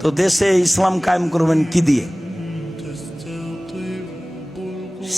তো দেশে ইসলাম কায়েম করবেন কি দিয়ে?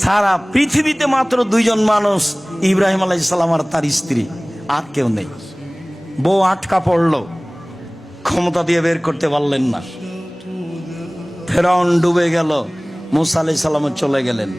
সারা পৃথিবীতে মাত্র দুইজন মানুষ ইব্রাহিম আলাই ইসলাম আর তার স্ত্রী, আর কেউ নেই। বউ আটকা পড়ল, ক্ষমতা দিয়ে বের করতে পারলেন না। ফেরাউন ডুবে গেল, মুসা আলাই চলে গেলেন।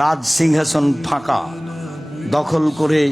রাজ সিংহাসন ফাঁকা, দখল করে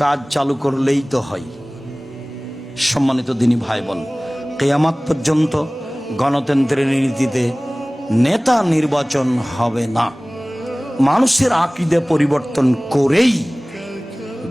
কাজ চালু করলেই তো হয়। সম্মানিত দিনী ভাই বোন কেয়ামাত পর্যন্ত গণতন্ত্রের নীতিতে নেতা নির্বাচন হবে না। মানুষের আকিদে পরিবর্তন করেই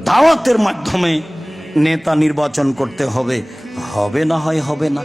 দাওয়াতের মাধ্যমে নেতা নির্বাচন করতে হবে। হবে না হয় হবে না।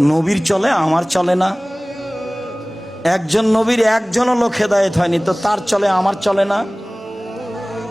নবীর চলে, আমার চলে না। একজন নবীর একজনও লোক হেদায়ত হয়নি, তো তার চলে, আমার চলে না।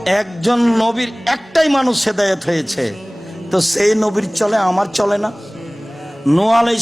একজন নবীর একটাই মানুষ হেদায়ত হয়েছে, তো সেই নবীর চলে, আমার চলে না। নো আলাই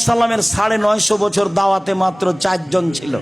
সাড়ে নয়শো বছর দাওয়াতে মাত্র চারজন ছিল।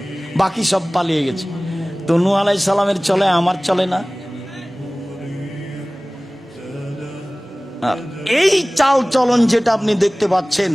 বাকি সব পালিয়ে গেছে। তো নু আলাই সাল্লামের চলে, আমার চলে না? এই চাল চলন যেটা আপনি দেখতে পাচ্ছেন,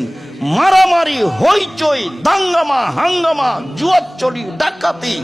মারামারি, হইচই, দাঙ্গামা, হাঙ্গামা জুয়াচড়ি ডাকাতি,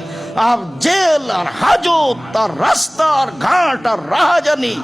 আর জেল, আর হাজত, আর রাস্তা, আর ঘাট, আর রাহাজানি,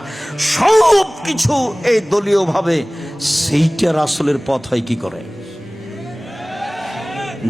সব কিছু এই দলীয় ভাবে সেইটা রাসুলের পথ হয় কি করে?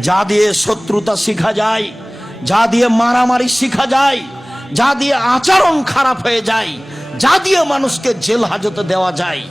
যা দিয়ে শত্রুতা শিখা যায়, যা দিয়ে মারামারি শিখা যায়, যা দিয়ে আচরণ খারাপ হয়ে যায়, যা দিয়ে মানুষকে জেল হাজতে দেওয়া যায়,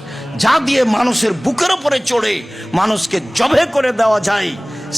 যা দিয়ে মানুষের বুকের উপরে চড়ে মানুষকে জবে করে দেওয়া যায়,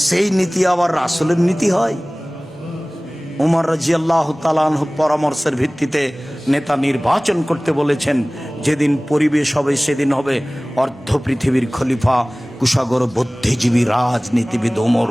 সেই নীতি আবার রাসুলের নীতি হয়। উমর রাজি আল্লাহ পরামর্শের ভিত্তিতে নেতা নির্বাচন করতে বলেছেন যেদিন পরিবেশ হবে, সেদিন হবে অর্ধ পৃথিবীর খলিফা কুশাগর বুদ্ধিজীবী রাজনীতিবিদ ওমর।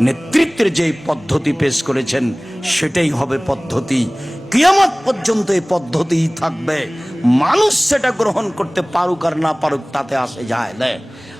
নেতৃত্বের যে পদ্ধতি পেশ করেছেন, সেটাই হবে পদ্ধতি। কিয়ামত পর্যন্ত এই পদ্ধতি থাকবে। মানুষ সেটা গ্রহণ করতে পারুক আর না পারুক, তাতে আসে যায় না।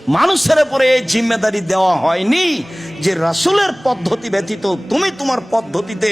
মানুষের উপরে এই জিম্মেদারি দেওয়া হয়নি। যে রাসুলের পদ্ধতি ব্যতীত তুমি তোমার পদ্ধতিতে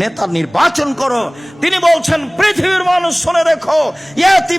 নেতা নির্বাচন করো। তিনি বলছেন, পৃথিবীর মানুষ শুনে রেখো ইয়াতি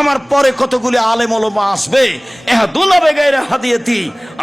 আমার পরে কতগুলি আলেম আসবে এহা দুলাবে গায়ে হাদিয়েতি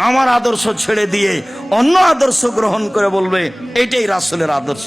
আমার আদর্শ ছেড়ে দিয়ে অন্য আদর্শ গ্রহণ করে বলবে, এটাই রাসুলের আদর্শ।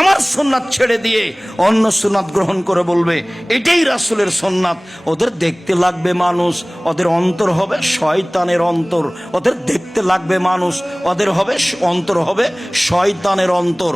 আমার সোননাথ ছেড়ে দিয়ে অন্য সোননাথ গ্রহণ করে বলবে, এটাই রাসুলের সোননাথ ওদের দেখতে লাগবে মানুষ, ওদের অন্তর হবে শয়তানের অন্তর। ওদের দেখতে লাগবে মানুষ, ওদের হবে অন্তর হবে শয়তানের অন্তর।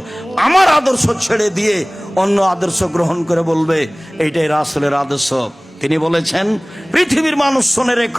আমার আদর্শ ছেড়ে দিয়ে অন্য আদর্শ গ্রহণ করে বলবে এইটাই রাসুলের আদর্শ। তিনি বলেছেন, পৃথিবীর মানুষ শুনে রেখ,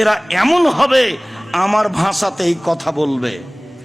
এরা এমন হবে, আমার ভাষাতেই কথা বলবে।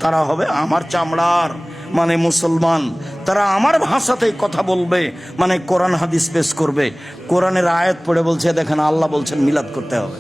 তারা হবে আমার চামড়ার মানে মুসলমান। তারা আমার ভাষাতেই কথা বলবে মানে কোরআন হাদিস পেশ করবে। কোরআনের আয়াত পড়ে বলছে, দেখেন আল্লাহ বলছেন, মিলাদ করতে হবে।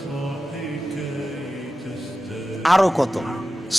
আরও কত?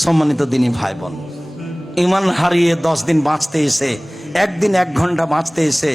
সম্মানিত দিনী ভাই বোন ইমান হারিয়ে দশ দিন বাঁচতে এসে, একদিন এক ঘণ্টা বাঁচতে এসে,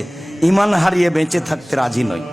ইমান হারিয়ে বেঁচে থাকতে রাজি নয়